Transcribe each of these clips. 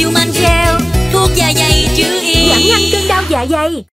Yêu man gel Thuốc dạ dày chữ y. Giảm nhanh cơn đau dạ dày.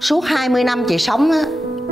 Suốt 20 năm chị sống á,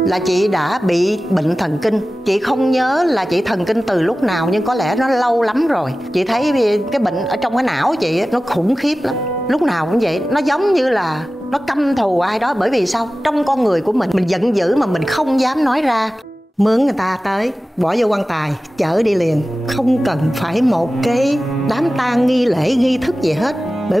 là chị đã bị bệnh thần kinh. Chị không nhớ là chị thần kinh từ lúc nào Nhưng có lẽ nó lâu lắm rồi. Chị thấy cái bệnh ở trong cái não chị nó khủng khiếp lắm. Lúc nào cũng vậy Nó giống như là nó căm thù ai đó. Bởi vì sao? Trong con người của mình Mình giận dữ mà mình không dám nói ra Mướn người ta tới, Bỏ vô quan tài, Chở đi liền. Không cần phải một cái đám tang nghi lễ, nghi thức gì hết. Bởi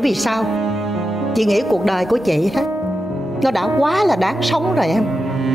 vì sao? Chị nghĩ cuộc đời của chị hết nó đã quá là đáng sống rồi em.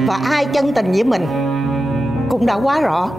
Và ai chân tình với mình cũng đã quá rõ.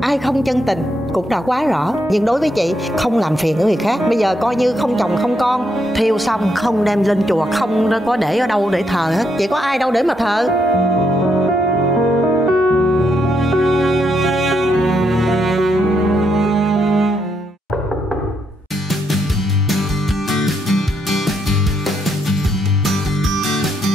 Ai không chân tình cũng đã quá rõ. Nhưng đối với chị, không làm phiền người khác. Bây giờ coi như không chồng, không con. Thiêu xong không đem lên chùa, không có để ở đâu để thờ hết. Chị có ai đâu để mà thờ.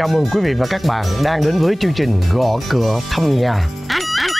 Chào mừng quý vị và các bạn đang đến với chương trình Gõ Cửa Thăm Nhà Anh, anh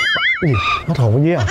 Gì? Hết hồn gì à?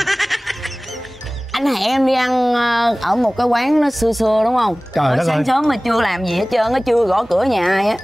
Anh hẹn em đi ăn ờ, ở một cái quán nó xưa xưa đúng không? Trời đất sáng ơi. sớm mà chưa làm gì hết trơn á, chưa gõ cửa nhà ai á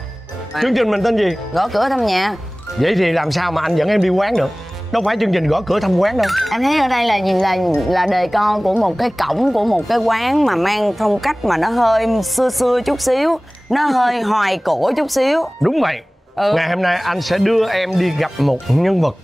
Chương trình mình tên gì? Gõ cửa thăm nhà Vậy thì làm sao mà anh dẫn em đi quán được Đâu phải chương trình Gõ Cửa Thăm Quán đâu. Em thấy ở đây là là là đề con của một cái cổng của một cái quán mà mang phong cách mà nó hơi xưa xưa chút xíu Nó hơi hoài cổ chút xíu. Đúng vậy. Ừ. Ngày hôm nay anh sẽ đưa em đi gặp một nhân vật.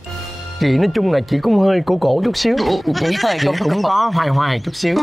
Chị nói chung là chị cũng hơi cổ cổ chút xíu. Chị ơi Chị cũng có hoài hoài chút xíu.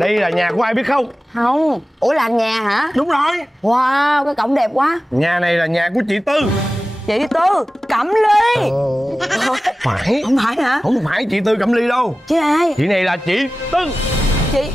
Đây là nhà của ai biết không? Không. Ủa là nhà hả? Đúng rồi. Wow cái cổng đẹp quá. Nhà này là nhà của chị Tư Chị Tư Cẩm Ly. Phải. Không phải hả? Không phải chị Tư Cẩm Ly đâu. Chứ ai? Chị này là chị Tư. Chị.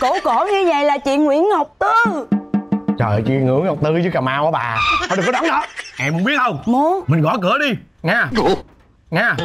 Cổ cổ như vậy là chị Nguyễn Ngọc Tư. Trời ơi, chị ngưỡng Ngọc Tư chứ Cà Mau á bà. Thôi đừng có đóng đó Em không biết không? Muốn. Mình gõ cửa đi. Nha. Nha.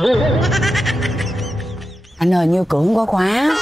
Anh ơi như cửa không có khóa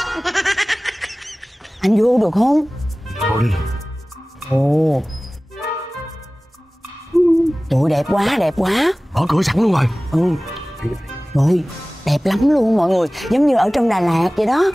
Anh vô được không? Thôi. Đi Ồ Tụi đẹp quá đẹp quá. Gõ cửa sẵn luôn rồi. Ừ. Rồi đẹp lắm luôn mọi người. Giống như ở trong Đà Lạt vậy đó.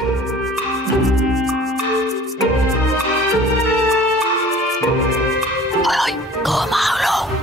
Ôi ơi cửa mở luôn.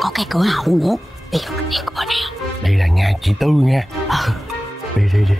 Có cái cửa hậu nữa. Bây giờ mình đi cửa nào Đây là nhà chị Tư nha. Ừ. Đi đi đi.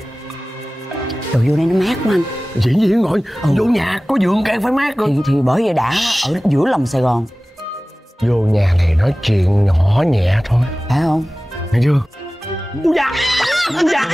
Rồi vô đây nó mát quá anh. Dĩ nhiên rồi Vô nhà có giường càng phải mát rồi. Thì, thì bởi vậy đã ở giữa lòng Sài Gòn Vô nhà này nói chuyện nhỏ nhẹ thôi. Phải không? Nghe chưa? Úi da Úi da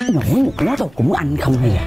Nổi một nó thôi cũng anh không hay à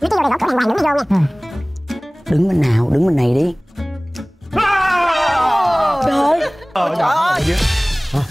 Mấy cái vô đây gõ cửa đàng hoàng đừng có vô nha Đứng bên nào, đứng bên này đi. Trời ơi. Ờ trời ơi.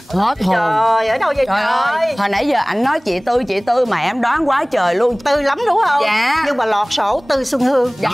Hết hồn. Trời ở đâu vậy Trời? ơi. Hồi nãy giờ anh nói chị Tư, chị Tư mà em đoán quá trời luôn. Tư lắm đúng không? Dạ. nhưng mà lọt sổ tư xuân hương. Dạ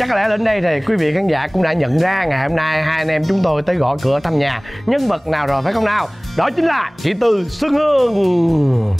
Chắc có lẽ đến đây thì quý vị khán giả cũng đã nhận ra ngày hôm nay hai anh em chúng tôi tới gõ cửa thăm nhà nhân vật nào rồi phải không nào? Đó chính là chị Tư Xuân Hương.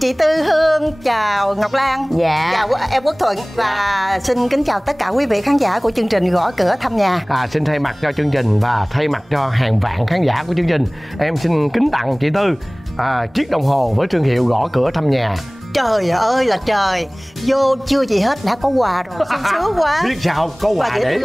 chị tư hương chào ngọc lan Dạ. chào em quốc thuận và xin kính chào tất cả quý vị khán giả của chương trình gõ cửa thăm nhà À, xin thay mặt cho chương trình và thay mặt cho hàng vạn khán giả của chương trình em xin kính tặng chị Tư à, chiếc đồng hồ với thương hiệu gõ cửa thăm nhà. Trời ơi là trời. Vô chưa gì hết đã có quà rồi. Sung sướng quá. Biết sao có quà Quà để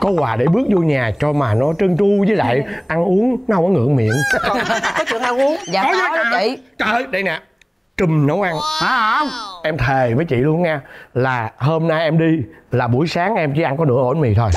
có quà để bước vô nhà cho mà nó trơn tru với lại ăn uống nó không có ngượng miệng. còn có chuyện ăn uống. Dạ Có đó chị. Trời ơi, đây nè Trùm nấu ăn. Hả không? Em thề với chị luôn nha Là hôm nay em đi Là buổi sáng em chỉ ăn có nửa ổ bánh mì thôi.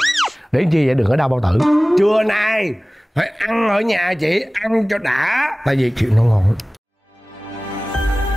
Để chi vậy? Đừng có đau bao tử. Trưa nay Phải ăn ở nhà chị Ăn cho đã. Tại vì chuyện nó ngon.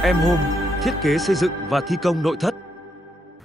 Em Home thiết kế xây dựng và thi công nội thất.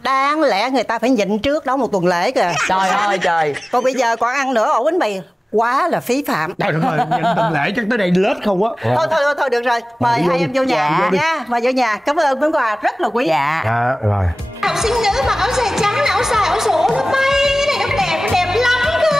đáng lẽ người ta phải nhịn trước đó một tuần lễ kìa. Trời ơi trời. Còn bây giờ còn ăn nửa ổ bánh mì. Quá là phí phạm. Trời đất ơi Nhìn tuần lễ chắc tới đây lết không á. Thôi thôi thôi thôi được rồi. Mời hai em vô nhà Dạ. nha. Mời vô nhà. Cảm ơn món quà rất là quý. Dạ. Dạ rồi. Học sinh nữ mặc áo dài trắng áo dài áo sổ nó bay. Này nó đẹp nó đẹp lắm cơ.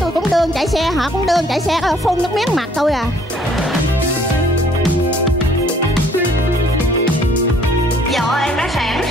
Tôi cũng đơn chạy xe họ cũng đơn chạy xe. Ờ, phun nước miếng mặt tôi à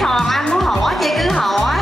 sòn anh muốn hỏi chị cứ hỏi.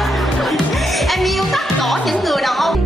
Em yêu tất cả những người đàn ông.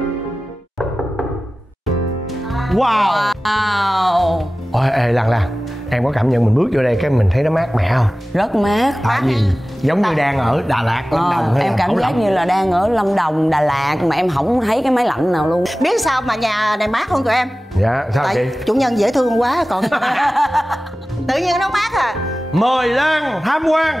Wow. Wow. Ôi ê lan lan em có cảm nhận mình bước vô đây cái mình thấy nó mát mẻ không? Rất mát. Tại vì giống như đang ở đà lạt lâm Ờ, đồng hay em cảm giác như là đang ở Lâm Đồng, Đà Lạt mà em không thấy cái máy lạnh nào luôn. biết sao mà nhà này mát hơn tụi em? Dạ sao tại chị? chủ nhân dễ thương quá còn. Tự nhiên nó mát à. Mời lan tham quan.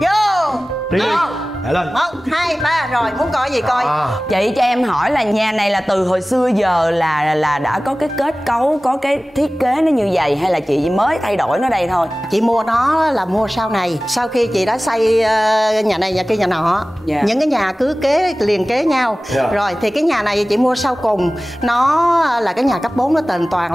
Vô đi. Đi Một, để lên. Một hai ba. Rồi muốn coi gì coi? À, Chị cho em hỏi là nhà này là từ hồi xưa giờ là là đã có cái kết cấu, có cái thiết kế nó như vậy hay là chị mới thay đổi nó đây thôi? chị mua nó là mua sau này. Sau khi chị đã xây ờ, nhà này nhà kia nhà nọ Dạ. những cái nhà cứ kế liền kế nhau. Dạ. rồi thì cái nhà này chị mua sau cùng. Nó là cái nhà cấp 4 nó tền toàn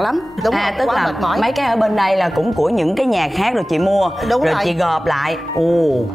lắm. Đúng à không? tức quá là mệt mỏi. mấy cái ở bên đây là cũng của những cái nhà khác rồi chị mua. Đúng rồi, rồi. chị gộp lại. Ồ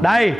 đây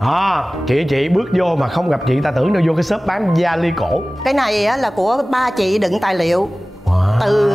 à, chị chị bước vô mà không gặp chị ta tưởng đâu vô cái shop bán da ly cổ. Cái này á, là của ba chị đựng tài liệu. Wow. từ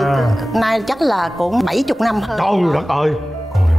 nay chắc là cũng 70 năm hơn. Trời đất ơi.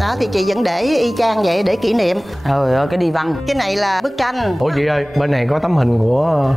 Đó thì chị vẫn để y chang vậy để kỷ niệm. Trời ơi cái đi văn. Cái này là bức tranh. Ủa chị ơi bên này có tấm hình của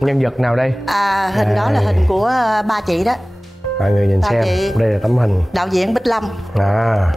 nhân vật nào đây? À, hình đó là À. hình của ờ, ba chị đó. Mọi người nhìn Ba xem. chị. đây là tấm hình. Đạo diễn bích lâm. À,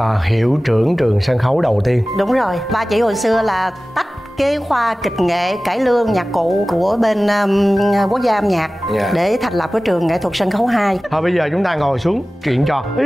à hiệu trưởng trường sân khấu đầu tiên. Đúng rồi ba chị hồi xưa là tách cái khoa kịch nghệ cải lương nhạc cụ của bên um, quốc gia âm nhạc Dạ. để thành lập cái trường nghệ thuật sân khấu 2 thôi bây giờ chúng ta ngồi xuống chuyện trò. Ý,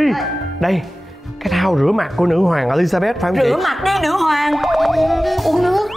đây cái thao rửa mặt của nữ hoàng Elizabeth phải không rửa chị mặt đi nữ hoàng. Uống nước.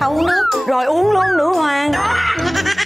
Không uống nước. Rồi uống luôn nữ hoàng.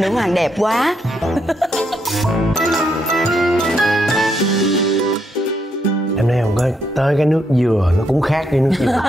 Nữ hoàng đẹp quá thấy không có tới cái nước dừa nó cũng khác với nước dừa.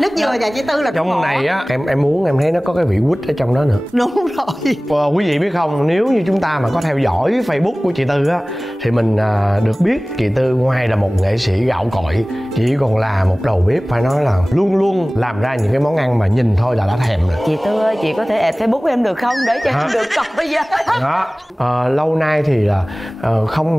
Nước dừa và chị tư là trong ngọt. này á em em muốn em thấy nó có cái vị quýt ở trong đó nữa. Đúng rồi. Ờ, quý vị biết không nếu như chúng ta mà có theo dõi facebook của chị tư á thì mình à, được biết chị tư ngoài là một nghệ sĩ gạo cội chỉ còn là một đầu bếp phải nói là luôn luôn làm ra những cái món ăn mà nhìn thôi là đã thèm rồi. Chị tư ơi chị có thể add facebook em được không? Để cho Hả? em được coi với. Đó. Ờ, lâu nay thì là ờ, không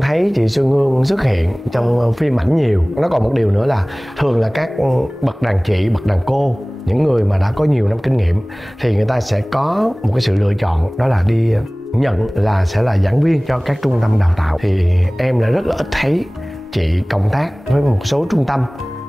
thấy chị Xuân Hương xuất hiện trong phim ảnh nhiều. Nó còn một điều nữa là thường là các ừ, bậc đàn chị bậc đàn cô những người mà đã có nhiều năm kinh nghiệm thì người ta sẽ có một cái sự lựa chọn đó là đi nhận là sẽ là giảng viên cho các trung tâm đào tạo. Thì em lại rất là ít thấy chị cộng tác với một số trung tâm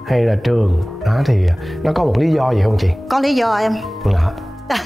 hay là trường. Đó thì nó có một lý do gì không chị? Có lý do em. Đó.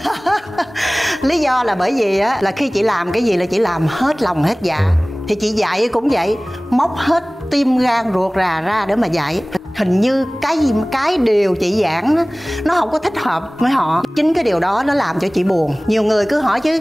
lý do là bởi vì á là khi chị làm cái gì là chị làm hết lòng hết dạ thì chị dạy cũng vậy móc hết tim gan ruột rà ra để mà dạy. Hình như cái gì cái điều chị giảng á, nó không có thích hợp với họ. Chính cái điều đó nó làm cho chị buồn. Nhiều người cứ hỏi chứ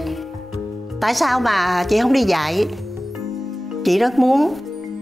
tại sao mà chị không đi dạy? Chị rất muốn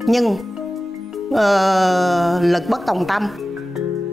nhưng uh, lực bất tòng tâm.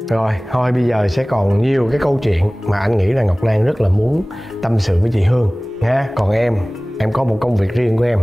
Rồi, thôi bây giờ sẽ còn nhiều cái câu chuyện mà anh nghĩ là Ngọc Lan rất là muốn tâm sự với chị Hương. Nha. Còn em, em có một công việc riêng của em.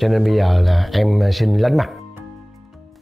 Cho nên bây giờ là em xin lánh mặt.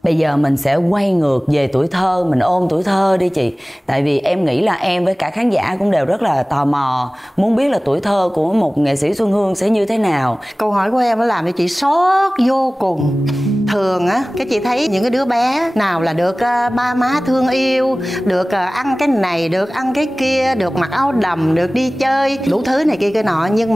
Bây giờ mình sẽ quay ngược về tuổi thơ, mình ôm tuổi thơ đi chị. Tại vì em nghĩ là em với cả khán giả cũng đều rất là tò mò, muốn biết là tuổi thơ của một nghệ sĩ Xuân Hương sẽ như thế nào. câu hỏi của em nó làm cho chị sót vô cùng thường á cái chị thấy những cái đứa bé nào là được ờ, ba má thương yêu được ờ, ăn cái này được ăn cái kia được mặc áo đầm được đi chơi đủ thứ này kia cái nọ. Nhưng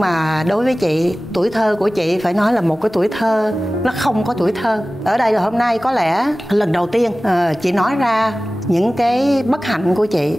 mà đối với chị tuổi thơ của chị phải nói là một cái tuổi thơ nó không có tuổi thơ. Ở đây là hôm nay có lẽ lần đầu tiên ờ, chị nói ra những cái bất hạnh của chị.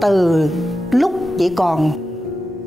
Từ lúc chị còn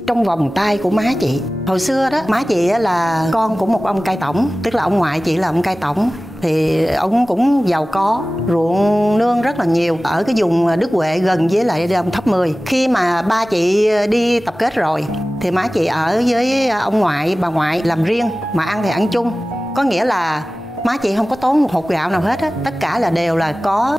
trong vòng tay của má chị. Hồi xưa đó, má chị là con của một ông cai tổng, tức là ông ngoại chị là ông cai tổng. Thì ông cũng giàu có, ruộng nương rất là nhiều, ở cái vùng Đức Huệ gần với lại ông thấp 10 khi mà ba chị đi tập kết rồi, thì má chị ở với ông ngoại, bà ngoại làm riêng, mà ăn thì ăn chung. Có nghĩa là má chị không có tốn một hột gạo nào hết á, tất cả là đều là có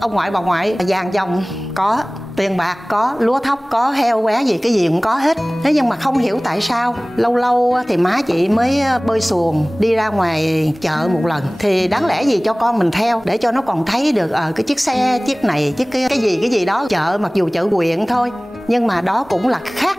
ông ngoại, bà ngoại vàng dòng, có tiền bạc có lúa thóc có heo quá gì cái gì cũng có hết. Thế nhưng mà không hiểu tại sao lâu lâu thì má chị mới ờ, bơi xuồng đi ra ngoài chợ một lần. Thì đáng lẽ gì cho con mình theo để cho nó còn thấy được ờ cái chiếc xe chiếc này chiếc cái, cái gì cái gì đó. Chợ mặc dù chợ huyện thôi nhưng mà đó cũng là khác.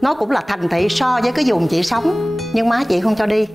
Nó cũng là thành thị so với cái vùng chị sống. Nhưng má chị không cho đi.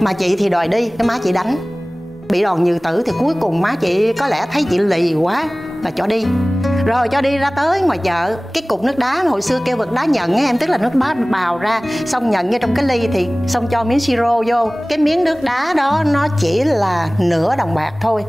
Mà chị thì đòi đi cái má chị đánh. Bị đòn như tử thì cuối cùng má chị có lẽ thấy chị lì quá và cho đi rồi cho đi ra tới ngoài chợ. Cái cục nước đá hồi xưa kêu vật đá nhận á em tức là nước đá bào ra xong nhận vô trong cái ly thì xong cho miếng siro vô. Cái miếng nước đá đó nó chỉ là nửa đồng bạc thôi.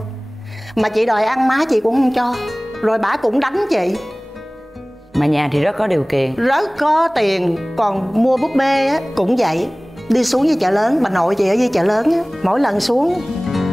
Mà chị đòi ăn má chị cũng không cho. Rồi bà cũng đánh chị. Mà nhà thì rất có điều kiện. Rất có tiền. Còn mua búp bê á cũng vậy. Đi xuống với chợ lớn bà nội chị ở dưới chợ lớn á mỗi lần xuống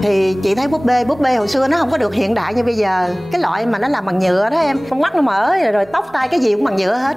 thì chị thấy búp bê búp bê hồi xưa nó không có được hiện đại như bây giờ. Cái loại mà nó làm bằng nhựa đó em con mắt nó mở rồi, rồi tóc tai cái gì cũng bằng nhựa hết.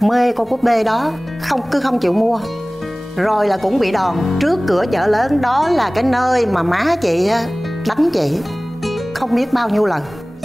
Mê con búp bê đó không cứ không chịu mua. Rồi là cũng bị đòn trước cửa chợ lớn đó là cái nơi mà má chị đánh chị. Không biết bao nhiêu lần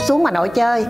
xuống bà nội chơi.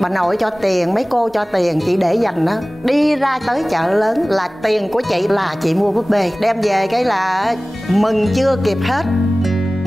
Bà nội cho tiền mấy cô cho tiền chị để dành đó đi ra tới chợ lớn là tiền của chị là chị mua búp bê. Đem về cái là mừng chưa kịp hết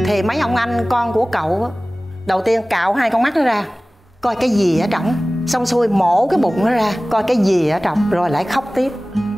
thì mấy ông anh, con của cậu đầu tiên cạo hai con mắt nó ra, coi cái gì ở trong xong xuôi mổ cái bụng nó ra, coi cái gì ở trong rồi lại khóc tiếp.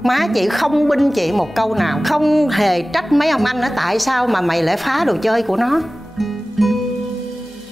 Má chị không binh chị một câu nào, không hề trách mấy ông anh nó tại sao mà mày lại phá đồ chơi của nó.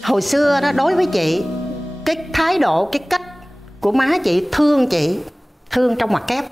Hồi xưa đó, đối với chị, cái thái độ, cái cách của má chị, thương chị, thương trong mặt kép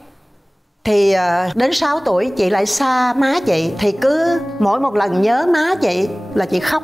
thì ờ, đến 6 tuổi chị lại xa má chị, thì cứ mỗi một lần nhớ má chị là chị khóc.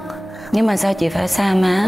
Nhưng mà sao chị phải xa má?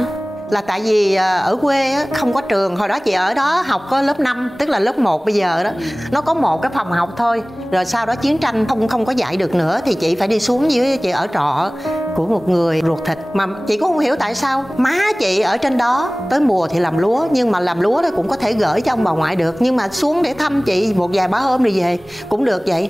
Là tại vì ờ, ở quê á, không có trường. Hồi đó chị ở đó học có lớp 5 tức là lớp 1 bây giờ đó. Nó có một cái phòng học thôi. Rồi sau đó chiến tranh không không có dạy được nữa thì chị phải đi xuống dưới chị ở trọ của một người ruột thịt. Mà chị cũng không hiểu tại sao má chị ở trên đó tới mùa thì làm lúa nhưng mà làm lúa đó cũng có thể gửi cho ông bà ngoại được. Nhưng mà xuống để thăm chị một vài bá hôm rồi về cũng được vậy.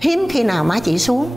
Hiếm khi nào má chị xuống.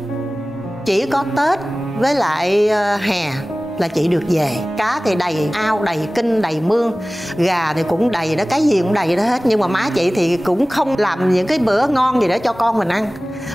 Chỉ có tết với lại ờ, hè là chị được về. Cá thì đầy ao đầy kinh đầy mương. Gà thì cũng đầy đó cái gì cũng đầy đó hết. Nhưng mà má chị thì cũng không làm những cái bữa ngon gì đó cho con mình ăn.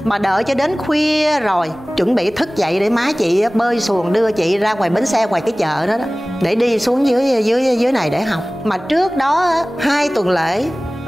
Mà đợi cho đến khuya rồi chuẩn bị thức dậy để má chị bơi xuồng đưa chị ra ngoài bến xe ngoài cái chợ đó, đó để đi xuống dưới dưới dưới này để học. Mà trước đó hai tuần lễ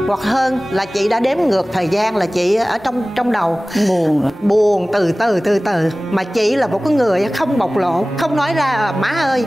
hoặc hơn là chị đã đếm ngược thời gian là chị ở trong trong đầu. Buồn rồi buồn từ từ từ từ. Mà chị là một cái người không bộc lộ không nói ra à, má ơi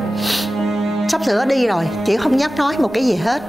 sắp sửa đi rồi. Chị không dám nói một cái gì hết.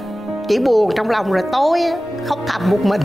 Chỉ buồn trong lòng rồi tối khóc thầm một mình.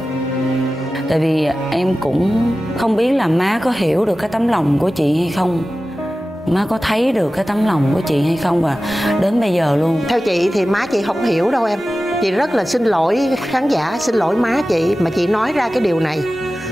Tại vì em cũng không biết là má có hiểu được cái tấm lòng của chị hay không. Má có thấy được cái tấm lòng của chị hay không và đến bây giờ luôn. Theo chị thì má chị không hiểu đâu em chị rất là xin lỗi khán giả, xin lỗi má chị mà chị nói ra cái điều này.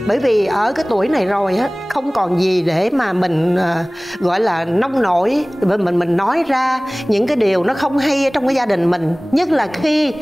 Bởi vì ở cái tuổi này rồi á, không còn gì để mà mình ờ, gọi là, nông nổi mình mình mình nói ra những cái điều nó không hay trong cái gia đình mình. Nhất là khi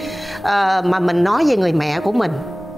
ờ, mà mình nói về người mẹ của mình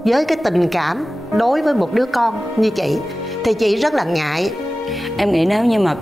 với cái tình cảm đối với một đứa con như chị, thì chị rất là ngại. Em nghĩ nếu như mà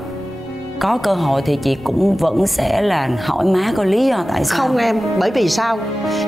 có cơ hội thì chị cũng vẫn sẽ là hỏi má có lý do tại sao. Không em, bởi vì sao?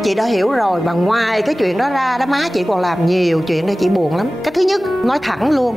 Chị đã hiểu rồi mà ngoài cái chuyện đó ra đó má chị còn làm nhiều chuyện để chị buồn lắm. Cái thứ nhất, nói thẳng luôn,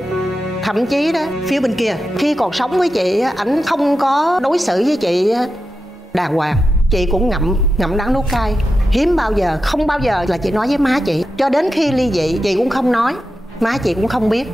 thậm chí đó, phía bên kia, khi còn sống với chị ảnh không có đối xử với chị đàng hoàng. Chị cũng ngậm ngậm đắng nuốt cay. Hiếm bao giờ, không bao giờ là chị nói với má chị. Cho đến khi ly dị, chị cũng không nói. Má chị cũng không biết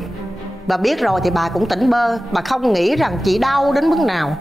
và biết rồi thì bà cũng tỉnh bơ. Bà không nghĩ rằng chị đau đến mức nào.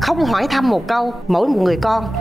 Không hỏi thăm một câu, mỗi một người con,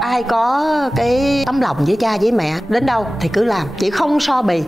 ai có cái tấm lòng với cha với mẹ, đến đâu thì cứ làm. Chị không so bì.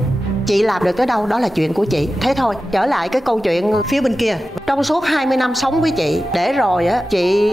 Chị làm được tới đâu, đó là chuyện của chị. Thế thôi, trở lại cái câu chuyện phía bên kia. Trong suốt 20 năm sống với chị, để rồi á, chị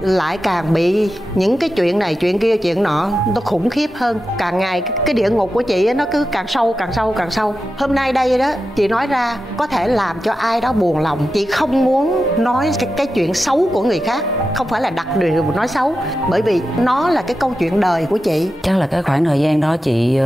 lại càng bị những cái chuyện này chuyện kia chuyện nọ nó khủng khiếp hơn. Càng ngày cái địa ngục của chị nó cứ càng sâu càng sâu càng sâu. Hôm nay đây đó chị nói ra có thể làm cho ai đó buồn lòng. Chị không muốn nói cái, cái chuyện xấu của người khác. Không phải là đặt điều nói xấu. Bởi vì nó là cái câu chuyện đời của chị. Chắc là cái khoảng thời gian đó chị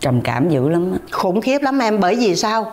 trầm cảm dữ lắm khủng khiếp lắm em bởi vì sao?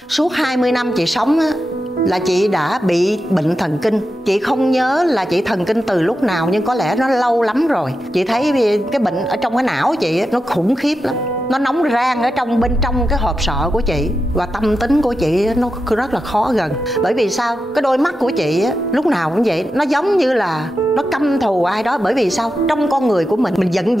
Suốt 20 năm chị sống á là chị đã bị bệnh thần kinh. Chị không nhớ là chị thần kinh từ lúc nào, nhưng có lẽ nó lâu lắm rồi. Chị thấy cái bệnh ở trong cái não chị nó khủng khiếp lắm nó nóng rang ở trong bên trong cái hộp sọ của chị. Và tâm tính của chị nó rất là khó gần. Bởi vì sao? Cái đôi mắt của chị lúc nào cũng vậy. Nó giống như là nó căm thù ai đó. Bởi vì sao? Trong con người của mình mình giận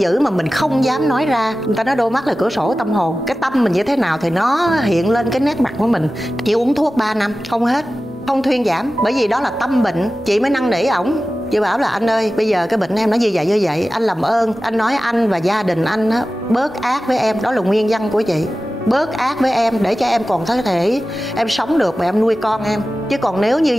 dữ mà mình không dám nói ra. Người ta nói đôi mắt là cửa sổ tâm hồn. Cái tâm mình như thế nào thì nó hiện lên cái nét mặt của mình. Chị uống thuốc 3 năm, không hết, không thuyên giảm. Bởi vì đó là tâm bệnh, chị mới năn nỉ ổng chị bảo là anh ơi bây giờ cái bệnh em nó như vậy như vậy anh làm ơn anh nói anh và gia đình anh á bớt ác với em. Đó là nguyên nhân của chị. Bớt ác với em để cho em còn có thể em sống được và em nuôi con em. Chứ còn nếu như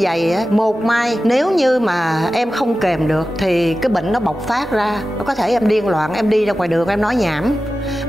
vậy một mai nếu như mà em không kèm được thì cái bệnh nó bộc phát ra nó có thể em điên loạn em đi ra ngoài đường em nói nhảm.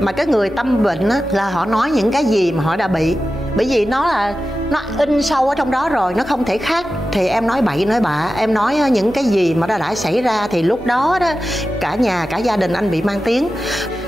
Mà cái người tâm bệnh á, là họ nói những cái gì mà họ đã bị. Bởi vì nó là nó in sâu ở trong đó rồi nó không thể khác. Thì em nói bậy nói bạ. Em nói ờ, những cái gì mà đã đã xảy ra thì lúc đó đó cả nhà cả gia đình anh bị mang tiếng.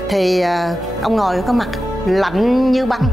Thì ờ, ông ngồi có mặt lạnh như băng.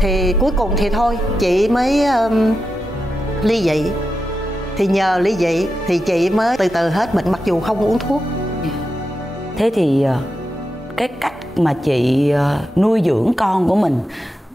Thì cuối cùng thì thôi chị mới um, ly dị. Thì nhờ ly dị thì chị mới từ từ hết bệnh mặc dù không uống thuốc. Thế thì ờ, cái cách mà chị nuôi dưỡng con của mình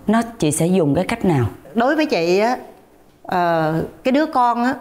nó chị sẽ dùng cái cách nào? Đối với chị á ờ, cái đứa con á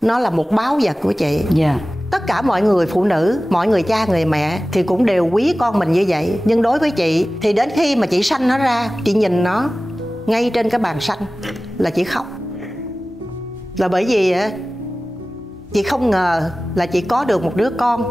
nó là một báu vật của chị. Dạ. Tất cả mọi người phụ nữ mọi người cha người mẹ thì cũng đều quý con mình như vậy. Nhưng đối với chị thì đến khi mà chị sanh nó ra chị nhìn nó ngay trên cái bàn sanh là chị khóc. Là bởi vì á chị không ngờ là chị có được một đứa con.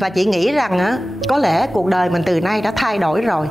Và chị nghĩ rằng á có lẽ cuộc đời mình từ nay đã thay đổi rồi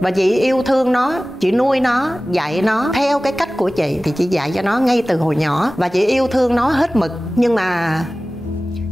và chị yêu thương nó chị nuôi nó dạy nó. Theo cái cách của chị thì chị dạy cho nó ngay từ hồi nhỏ. Và chị yêu thương nó hết mực. Nhưng mà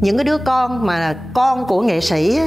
những cái đứa con mà con của nghệ sĩ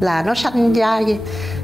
là nó sanh ra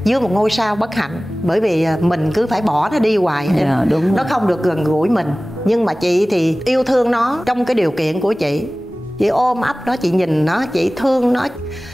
dưới một ngôi sao bất hạnh. Bởi vì à, mình cứ phải bỏ nó đi hoài. Em. Dạ, đúng rồi. nó không được gần gũi mình. Nhưng mà chị thì yêu thương nó trong cái điều kiện của chị chị ôm ấp nó chị nhìn nó chị thương nó.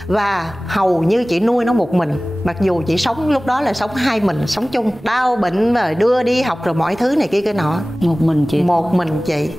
Và hầu như chị nuôi nó một mình. Mặc dù chị sống lúc đó là sống hai mình sống chung. Đau bệnh rồi đưa đi học rồi mọi thứ này kia cái nọ. Một mình chị. Một mình chị.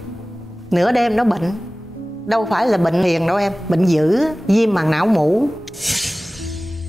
Nửa đêm nó bệnh. Đâu phải là bệnh hiền đâu em bệnh dữ viêm màng não mủ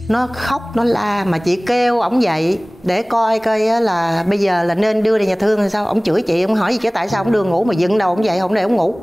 nó khóc nó la mà chị kêu ổng dậy để coi coi á là bây giờ là nên đưa đi nhà thương hay sao. Ổng chửi chị ổng hỏi gì chứ tại sao ổng đưa ngủ mà dựng đầu ổng dậy không để ổng ngủ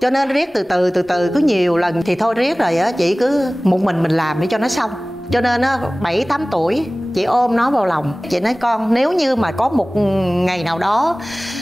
cho nên riết từ từ từ từ cứ nhiều lần thì thôi riết rồi á chị cứ một mình mình làm để cho nó xong. Cho nên á bảy tám tuổi chị ôm nó vào lòng. Chị nói con nếu như mà có một ngày nào đó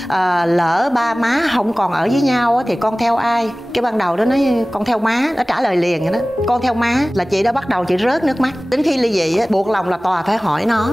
à, lỡ ba má không còn ở với nhau á, thì con theo ai? Cái ban đầu đó nói con theo má. Nó trả lời liền vậy đó. Con theo má. Là chị đã bắt đầu chị rớt nước mắt. Đến khi ly dị á, buộc lòng là tòa phải hỏi nó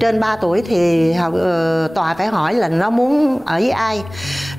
trên 3 tuổi thì ờ, tòa phải hỏi là nó muốn ở với ai?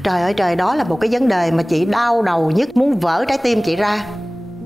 Trời ơi trời đó là một cái vấn đề mà chị đau đầu nhất muốn vỡ trái tim chị ra.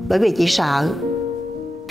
Bởi vì chị sợ.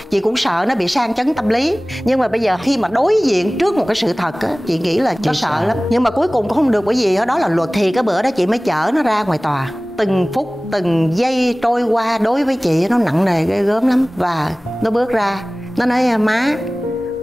Chị cũng sợ nó bị sang chấn tâm lý. Nhưng mà bây giờ khi mà đối diện trước một cái sự thật á chị nghĩ là nó sợ lắm. Nhưng mà cuối cùng cũng không được bởi vì đó là luật thì cái bữa đó chị mới chở nó ra ngoài tòa. Từng phút từng giây trôi qua đối với chị nó nặng nề ghê gớm lắm. Và nó bước ra. Nó nói má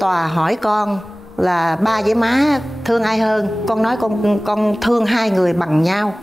tòa hỏi con là ba với má thương ai hơn? Con nói con con thương hai người bằng nhau.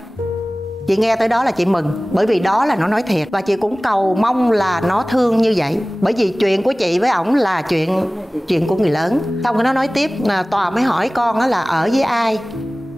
Chị nghe tới đó là chị mừng, bởi vì đó là nó nói thiệt. Và chị cũng cầu mong là nó thương như vậy. Bởi vì chuyện của chị với ổng là chuyện chuyện của người lớn. Xong rồi nó nói tiếp, là tòa mới hỏi con đó là ở với ai?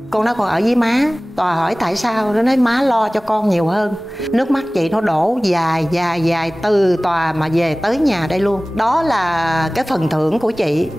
Con nói con ở với má. Tòa hỏi tại sao? Nó nói má lo cho con nhiều hơn. Nước mắt chị nó đổ dài dài dài từ tòa mà về tới nhà đây luôn. Đó là cái phần thưởng của chị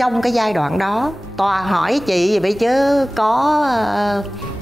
trong cái giai đoạn đó. Tòa hỏi chị vậy chứ có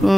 uh,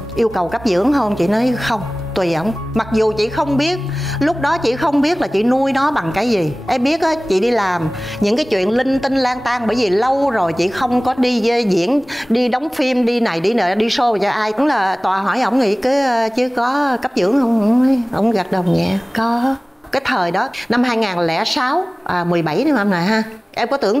yêu cầu cấp dưỡng không? Chị nói không tùy ổng mặc dù chị không biết lúc đó chị không biết là chị nuôi nó bằng cái gì. Em biết á chị đi làm những cái chuyện linh tinh lang tan bởi vì lâu rồi chị không có đi diễn đi đóng phim đi này đi nọ đi show cho ai. Cũng là tòa hỏi ổng nghĩ cái ờ, chứ có cấp dưỡng không? Ổng ổng gật đầu nhẹ có cái thời đó năm 2006 à, 17 năm em này ha? Em có tưởng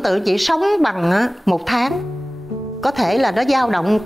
tượng chị sống bằng một tháng có thể là nó dao động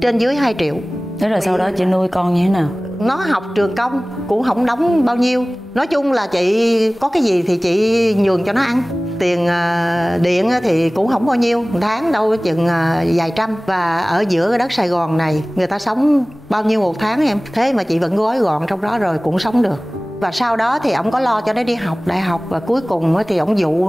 trên dưới 2 triệu. Thế rồi sau đó chị nuôi con như thế nào? Nó học trường công cũng không đóng bao nhiêu. Nói chung là chị có cái gì thì chị nhường cho nó ăn. Tiền à, điện thì cũng không bao nhiêu một tháng đâu chừng à, vài trăm. Và ở giữa cái đất sài gòn này người ta sống bao nhiêu một tháng em? Thế mà chị vẫn gói gọn trong đó rồi cũng sống được và sau đó thì ông có lo cho nó đi học đại học và cuối cùng thì ông dụ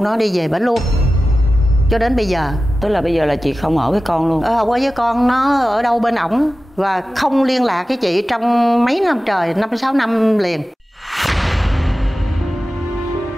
nó đi về bển luôn cho đến bây giờ. Tức là bây giờ là chị không ở với con luôn? Ờ, quê với con nó ở đâu bên ổng và không liên lạc với chị trong mấy năm trời năm sáu năm liền.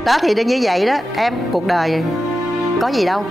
Đó thì như vậy đó em cuộc đời có gì đâu.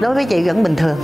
Đối với chị vẫn bình thường.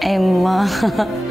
Em ờ,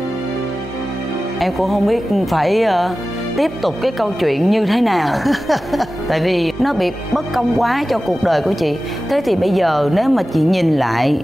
em cũng không biết phải ờ, tiếp tục cái câu chuyện như thế nào. Tại vì nó bị bất công quá cho cuộc đời của chị. Thế thì bây giờ nếu mà chị nhìn lại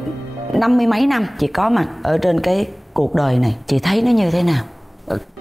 năm mươi mấy năm chị có mặt ở trên cái cuộc đời này chị thấy nó như thế nào?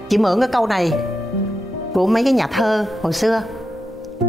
Chị mượn cái câu này của mấy cái nhà thơ hồi xưa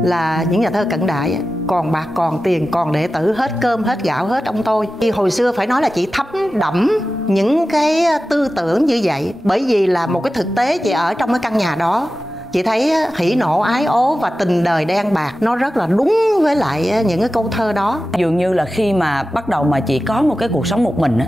là những nhà thơ cận đại á, còn bạc, còn tiền, còn đệ tử, hết cơm, hết gạo, hết ông tôi. Thì hồi xưa phải nói là chị thấm đẫm những cái tư tưởng như vậy, bởi vì là một cái thực tế chị ở trong cái căn nhà đó, chị thấy hỉ nộ, ái ố và tình đời đen bạc, nó rất là đúng với lại những cái câu thơ đó. Dường như là khi mà bắt đầu mà chị có một cái cuộc sống một mình á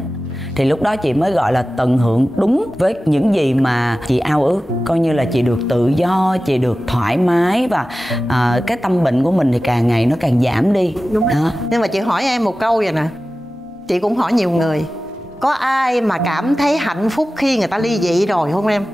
thì lúc đó chị mới gọi là tận hưởng đúng với những gì mà chị ao ước. Coi như là chị được tự do chị được thoải mái và à, cái tâm bệnh của mình thì càng ngày nó càng giảm đi. Đúng đó. Nhưng mà chị hỏi em một câu vậy nè. Chị cũng hỏi nhiều người. Có ai mà cảm thấy hạnh phúc khi người ta ly dị rồi không em?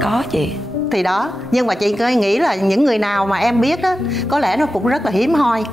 Có chị. Thì đó. Nhưng mà chị nghĩ là những người nào mà em biết á có lẽ nó cũng rất là hiếm hoi.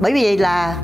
Bởi vì là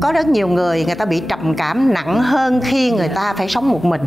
có rất nhiều người người ta bị trầm cảm nặng hơn khi người ta phải sống một mình.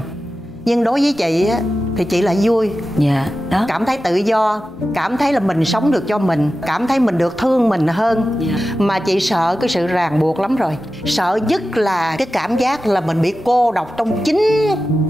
Nhưng đối với chị á thì chị lại vui. Dạ đó. Cảm thấy tự do cảm thấy là mình sống được cho mình cảm thấy mình được thương mình hơn. Dạ. mà chị sợ cái sự ràng buộc lắm rồi. Sợ nhất là cái cảm giác là mình bị cô độc trong chính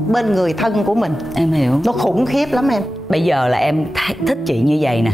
bên người thân của mình. Em hiểu. Nó khủng khiếp lắm em. Bây giờ là em th- thích chị như vậy nè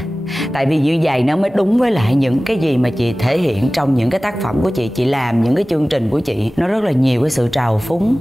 tại vì như vậy nó mới đúng với lại những cái gì mà chị thể hiện trong những cái tác phẩm của chị. Chị làm những cái chương trình của chị nó rất là nhiều cái sự trào phúng.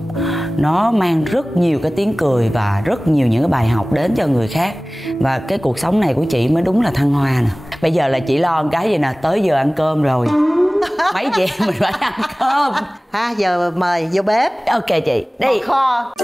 Nó mang rất nhiều cái tiếng cười và rất nhiều những cái bài học đến cho người khác. Và cái cuộc sống này của chị mới đúng là thăng hoa nè. Bây giờ là chị lo một cái gì nè? Tới giờ ăn cơm rồi. Mấy chị em mình phải ăn cơm. Ha giờ mời vô bếp. Ok chị đi. Bò kho.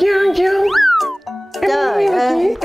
Dương Dương trời ơi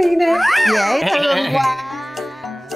Mì nè. Dễ thương quá.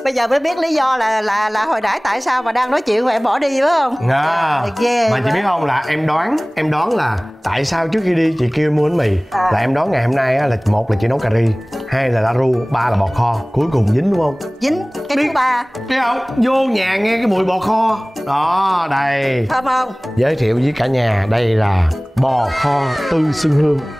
Bây giờ mới biết lý do là là là hồi nãy tại sao mà đang nói chuyện mà em bỏ đi phải không? À, ghê Mà chị biết không là em đoán Em đoán là tại sao trước khi đi chị kêu mua bánh mì Là em đoán ngày hôm nay á, là một là chị nấu cà ri Hai là la ru, ba là bò kho Cuối cùng dính đúng không? dính. Cái thứ ba. Thấy không? Vô nhà nghe cái mùi bò kho. Đó, đây. Thơm không? Giới thiệu với cả nhà Đây là bò kho tư xuân hương.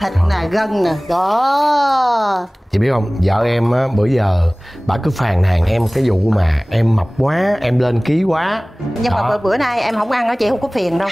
Thịt nè gân nè đó. Chị biết không, vợ em á, bữa giờ bà cứ phàn nàn em cái vụ mà em mập quá, em lên ký quá. Nhưng mà Đó. bữa, bữa nay em không ăn đó chị không có phiền đâu.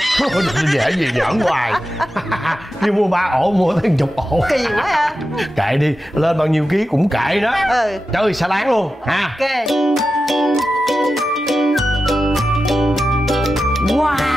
Dễ gì giỡn hoài. Như mua ba ổ mua tới chục ổ. Kỳ quá ha Kệ đi, lên bao nhiêu ký cũng kệ đó. Ừ. Trời xả láng luôn ha. Ok. Wow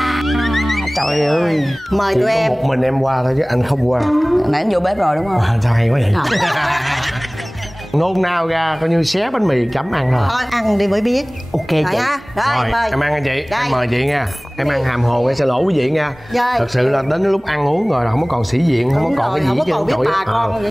trời ơi. Mời Chỉ tụi có em. một mình em qua thôi chứ anh không qua. Nãy anh vô bếp rồi đúng không? À, Sao hay quá vậy. Nôn nao ra coi như xé bánh mì chấm ăn thôi. Thôi ăn đi mới biết. Ok rồi chị. ha. Rồi, Rồi, mời. em ăn nha chị, Đây. em mời chị nha. Em ăn hàm hồ em sẽ lỗ quý vị nha. Rồi. Thật sự là đến lúc ăn uống rồi là không có còn sĩ diện, không Đúng có còn rồi, cái gì không có còn biết bà con Ờ.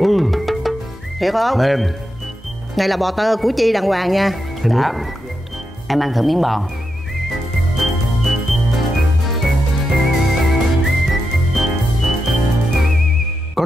Ừ, thiệt không? Mềm. Này là bò tơ của chi đàng hoàng nha. Đó em ăn thử miếng bò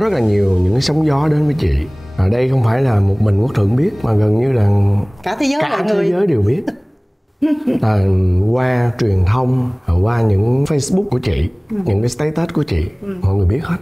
rất là nhiều những cái sóng gió đến với chị. Ở đây không phải là một mình quốc thượng biết Mà gần như là cả thế giới cả thế người. giới đều biết. À, qua truyền thông qua những facebook của chị những cái status của chị mọi người biết hết.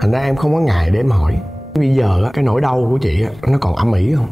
Thành ra em không có ngại để em hỏi. Bây giờ cái nỗi đau của chị á, nó còn âm ỉ không?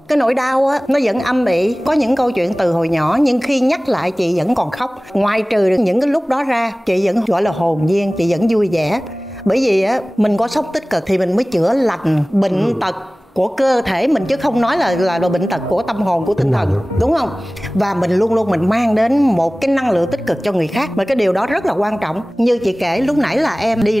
Cái nỗi đau á nó vẫn âm ỉ. Có những câu chuyện từ hồi nhỏ nhưng khi nhắc lại chị vẫn còn khóc. Ngoài trừ những cái lúc đó ra chị vẫn gọi là hồn nhiên chị vẫn vui vẻ bởi vì á mình có sống tích cực thì mình mới chữa lành bệnh tật của cơ thể mình chứ không nói là là, là bệnh tật của tâm hồn của tinh thần. đúng không? Và mình luôn luôn mình mang đến một cái năng lượng tích cực cho người khác. Mà cái điều đó rất là quan trọng. Như chị kể lúc nãy là em đi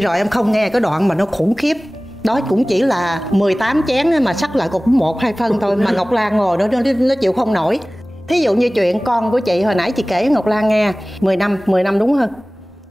rồi em không nghe cái đoạn mà nó khủng khiếp. Đó cũng chỉ là 18 chén mà sắc lại cũng một hai phân thôi mà Ngọc Lan ngồi đó nó, nó chịu không nổi. Thí dụ như chuyện con của chị hồi nãy chị kể Ngọc Lan nghe 10 năm 10 năm đúng hơn?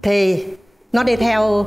Thì nó đi theo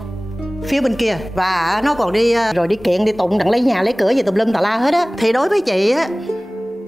phía bên kia. Và nó còn đi ờ, rồi đi kiện, đi tụng, đặng lấy nhà, lấy cửa gì tùm lum tà la hết á. Thì đối với chị á,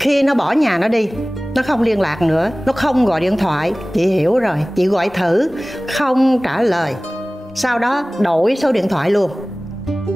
khi nó bỏ nhà nó đi, nó không liên lạc nữa. Nó không gọi điện thoại. Chị hiểu rồi. Chị gọi thử, không trả lời. Sau đó đổi số điện thoại luôn.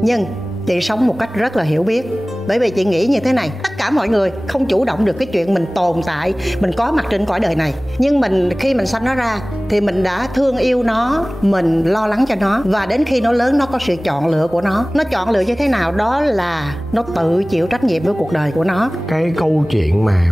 Nhưng chị sống một cách rất là hiểu biết. Bởi vì chị nghĩ như thế này, tất cả mọi người không chủ động được cái chuyện mình tồn tại, mình có mặt trên cõi đời này. Nhưng mình, khi mình sanh nó ra, thì mình đã thương yêu nó, mình lo lắng cho nó. Và đến khi nó lớn, nó có sự chọn lựa của nó. Nó chọn lựa như thế nào? Đó là nó tự chịu trách nhiệm với cuộc đời của nó. Cái câu chuyện mà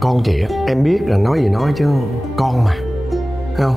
con chị á, em biết là nói gì nói chứ con mà. Thấy không?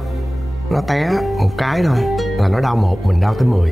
Nó té một cái thôi, là nó đau một, mình đau tới mười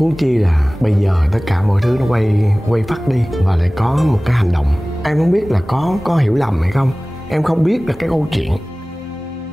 huống chi là bây giờ tất cả mọi thứ nó quay quay phát đi và lại có một cái hành động. Em không biết là có có hiểu lầm hay không. Em không biết là cái câu chuyện,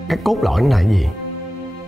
cái cốt lõi nó là gì.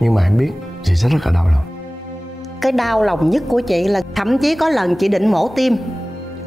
Nhưng mà em biết chị sẽ rất là đau lòng. Cái đau lòng nhất của chị là thậm chí có lần chị định mổ tim.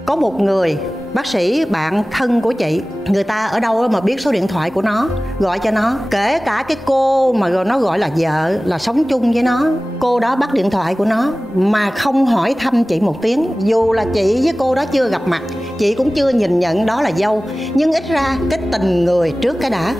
Có một người bác sĩ, bạn thân của chị, người ta ở đâu mà biết số điện thoại của nó, gọi cho nó. Kể cả cái cô mà rồi nó gọi là vợ, là sống chung với nó, cô đó bắt điện thoại của nó, mà không hỏi thăm chị một tiếng. Dù là chị với cô đó chưa gặp mặt, chị cũng chưa nhìn nhận đó là dâu. Nhưng ít ra, cái tình người trước cái đã.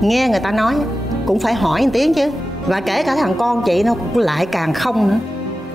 Nghe người ta nói, cũng phải hỏi một tiếng chứ. Và kể cả thằng con chị nó cũng lại càng không nữa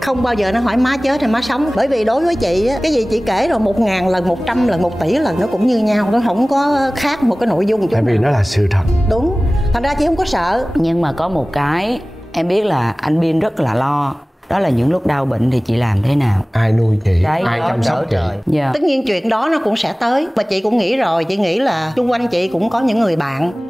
không bao giờ nó hỏi má chết hay má sống. Bởi vì đối với chị á, cái gì chị kể rồi một ngàn lần một trăm lần một tỷ lần nó cũng như nhau. Nó không có khác một cái nội dung tại vì nào. nó là sự thật. Đúng. Thành ra chị không có sợ. Nhưng mà có một cái em biết là anh Bin rất là lo. Đó là những lúc đau bệnh thì chị làm thế nào? Ai nuôi chị? Đấy, ai chăm sóc chị? trời. dạ. Tất nhiên chuyện đó nó cũng sẽ tới. Mà chị cũng nghĩ rồi chị nghĩ là xung quanh chị cũng có những người bạn.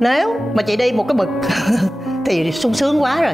Nếu mà chị đi một cái bực thì sung sướng quá rồi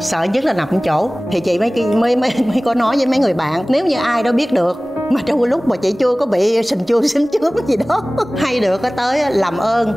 sợ nhất là nằm chỗ. Thì chị mới mới mới, mới có nói với mấy người bạn nếu như ai đó biết được mà trong cái lúc mà chị chưa có bị sình chua xính chướng gì đó hay được có tới làm ơn.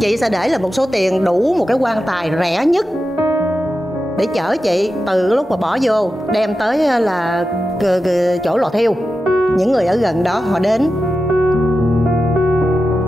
Chị sẽ để là một số tiền đủ một cái quan tài rẻ nhất để chở chị từ lúc mà bỏ vô đem tới là chỗ lò thiêu. Những người ở gần đó họ đến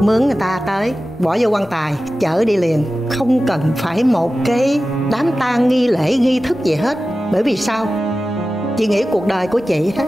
mướn người ta tới bỏ vô quan tài, chở đi liền. Không cần phải một cái đám tang nghi lễ nghi thức gì hết. Bởi vì sao? Chị nghĩ cuộc đời của chị hết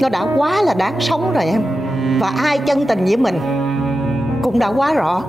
nó đã quá là đáng sống rồi em. Và ai chân tình với mình cũng đã quá rõ.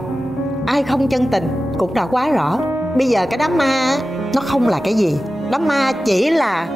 Ai không chân tình cũng đã quá rõ. Bây giờ cái đám ma nó không là cái gì. Đám ma chỉ là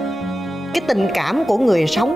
cái tình cảm của người sống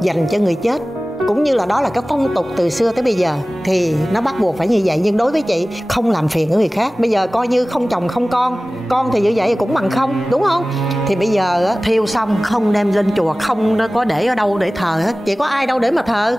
dành cho người chết cũng như là đó là cái phong tục từ xưa tới bây giờ, thì nó bắt buộc phải như vậy. Nhưng đối với chị, không làm phiền người khác. Bây giờ coi như không chồng, không con. Con thì như vậy thì cũng bằng không, đúng không? Thì bây giờ thiêu xong không đem lên chùa, không có để ở đâu để thờ hết. Chỉ có ai đâu để mà thờ,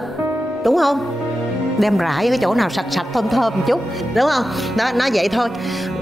đúng không? Đem rải cái chỗ nào sạch sạch, thơm thơm một chút, đúng không? Đó, nó vậy thôi.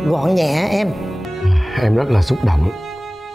Gọn nhẹ em. Em rất là xúc động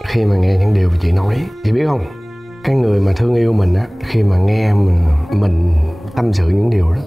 khi mà nghe những điều mà chị nói. Chị biết không? Cái người mà thương yêu mình á, khi mà nghe mình mình tâm sự những điều đó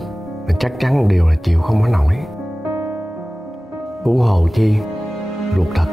là chắc chắn một điều là chịu không có nổi. Huống hồ chi, ruột thật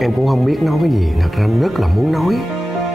em cũng không biết nói cái gì, thật ra em rất là muốn nói.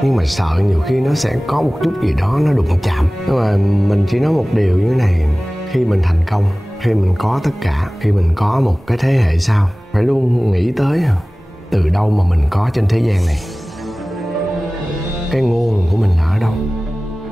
Nhưng mà sợ nhiều khi nó sẽ có một chút gì đó nó đụng chạm. Nhưng mà mình chỉ nói một điều như thế này, khi mình thành công, khi mình có tất cả, khi mình có một cái thế hệ sau, phải luôn nghĩ tới từ đâu mà mình có trên thế gian này cái nguồn của mình là ở đâu.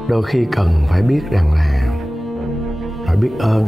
Đôi khi cần phải biết rằng là phải biết ơn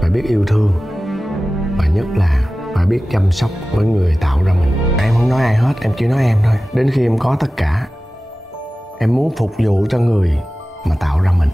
phải biết yêu thương và nhất là phải biết chăm sóc với người tạo ra mình. Em không nói ai hết em chỉ nói em thôi. Đến khi em có tất cả em muốn phục vụ cho người mà tạo ra mình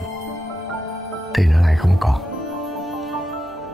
thì nó lại không còn.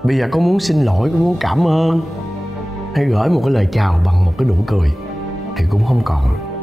Bây giờ có muốn xin lỗi có muốn cảm ơn hay gửi một cái lời chào bằng một cái nụ cười thì cũng không còn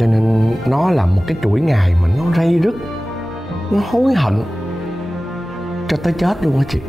cho nên nó là một cái chuỗi ngày mà nó rây rứt, nó hối hận cho tới chết luôn á chị.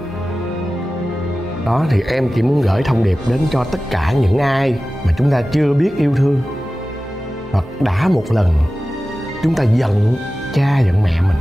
Đó, thì em chỉ muốn gửi thông điệp đến cho tất cả những ai mà chúng ta chưa biết yêu thương. Hoặc đã một lần chúng ta giận cha giận mẹ mình,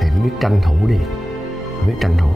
thì biết tranh thủ đi biết tranh thủ.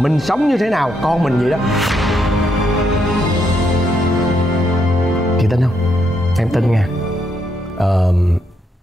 Mình sống như thế nào, con mình vậy đó. Chị tin không? Em tin nha. Ờ,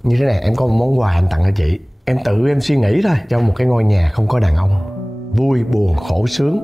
như thế này em có một món quà em tặng cho chị. Em tự em suy nghĩ thôi trong một cái ngôi nhà không có đàn ông. Vui buồn khổ sướng.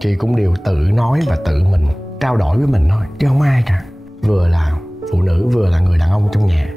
Chị cũng đều tự nói và tự mình trao đổi với mình thôi chứ không ai cả. Vừa là phụ nữ vừa là người đàn ông trong nhà.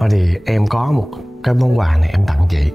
Thôi thì em có một cái món quà này em tặng chị.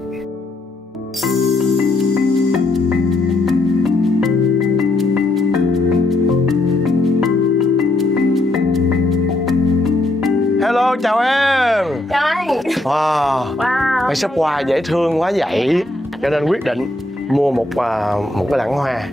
Chào em. Trời. Wow. Wow. Cái shop hoa dễ thương quá vậy. Cho nên quyết định mua một à, một cái lẵng hoa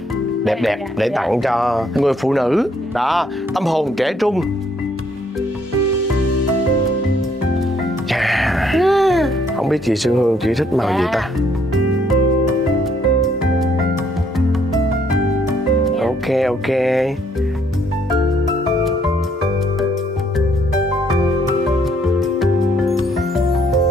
đẹp đẹp để tặng cho người phụ nữ. Đó tâm hồn trẻ trung. Chà, không biết chị Xuân Hương chị thích màu gì ta? Ok ok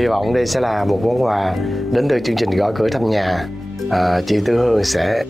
hy vọng đây sẽ là một món quà đến từ chương trình gõ cửa thăm nhà. À, chị Tư Hương sẽ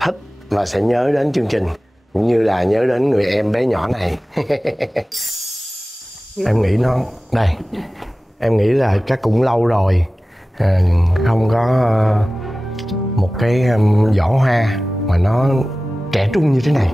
thích và sẽ nhớ đến chương trình cũng như là nhớ đến người em bé nhỏ này. em nghĩ nó đây. Em nghĩ là chắc cũng lâu rồi à, không có à, một cái à, giỏ hoa mà nó trẻ trung như thế này.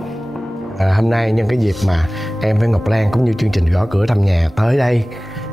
À, hôm nay nhân cái dịp mà em với Ngọc Lan cũng như chương trình gõ cửa thăm nhà tới đây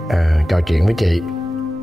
à, trò chuyện với chị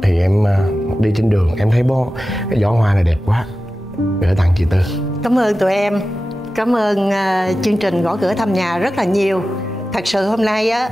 thì em à, đi trên đường em thấy bó cái giỏ hoa này đẹp quá. Gửi tặng chị Tư. Cảm ơn tụi em. Cảm ơn uh, chương trình gõ cửa thăm nhà rất là nhiều. Thật sự hôm nay á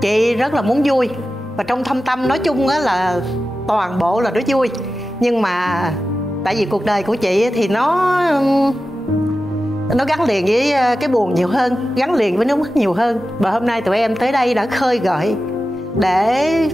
Chị rất là muốn vui. Và trong thâm tâm nói chung á là Toàn bộ là nó vui. Nhưng mà Tại vì cuộc đời của chị thì nó nó gắn liền với à, cái buồn nhiều hơn gắn liền với nước mắt nhiều hơn. Và hôm nay tụi em tới đây đã khơi gợi để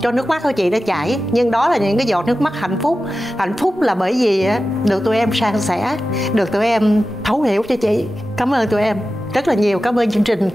cho nước mắt của chị đã chảy. Nhưng đó là những cái giọt nước mắt hạnh phúc. Hạnh phúc là bởi vì được tụi em san sẻ được tụi em thấu hiểu cho chị. Cảm ơn tụi em rất là nhiều. Cảm ơn chương trình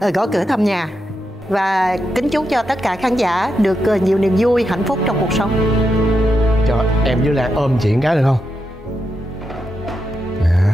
ờ, gõ cửa thăm nhà. Và kính chúc cho tất cả khán giả được ờ, nhiều niềm vui hạnh phúc trong cuộc sống. Cho em với Lan ôm chị một cái được không? Dạ.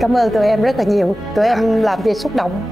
Cảm ơn tụi em rất là nhiều. Tụi em làm việc xúc động.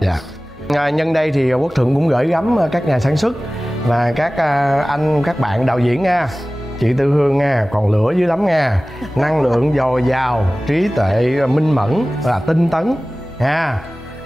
Dạ à, nhân đây thì quốc thượng cũng gửi gắm à, các nhà sản xuất và các à, anh các bạn đạo diễn nha. Chị tư hương nha còn lửa dữ lắm nha. Năng lượng dồi dào trí tuệ minh mẫn và tinh tấn nha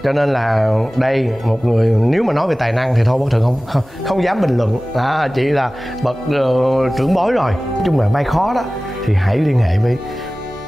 cho nên là đây một người nếu mà nói về tài năng thì thôi quốc thượng không không, không dám bình luận. À, chị là bậc uh, trưởng bối rồi. Nói chung là vai khó đó. Thì hãy liên hệ với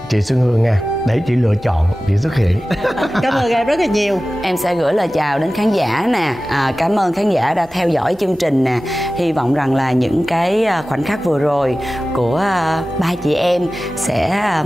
chị Xuân Hương nha để chị lựa chọn chị xuất hiện. Cảm ơn em rất là nhiều. Em sẽ gửi lời chào đến khán giả nè. À, Cảm ơn khán giả đã theo dõi chương trình nè. Hy vọng rằng là những cái à, khoảnh khắc vừa rồi của à, ba chị em sẽ à,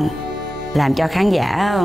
làm cho khán giả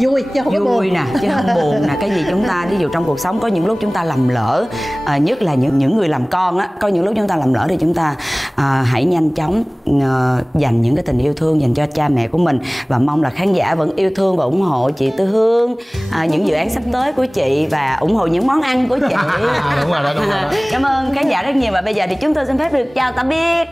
vui chứ không vui buồn. nè chứ không buồn nè. Cái gì chúng ta ví dụ trong cuộc sống có những lúc chúng ta lầm lỡ à, nhất là những những người làm con á có những lúc chúng ta lầm lỡ thì chúng ta à, hãy nhanh chóng à, dành những cái tình yêu thương dành cho cha mẹ của mình. Và mong là khán giả vẫn yêu thương và ủng hộ chị Tư Hương. À, những dự án sắp tới của chị và ủng hộ những món ăn của chị. À, đúng rồi đó, đúng rồi đó. cảm ơn khán giả rất nhiều. Và bây giờ thì chúng tôi xin phép được chào tạm biệt.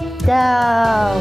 Chào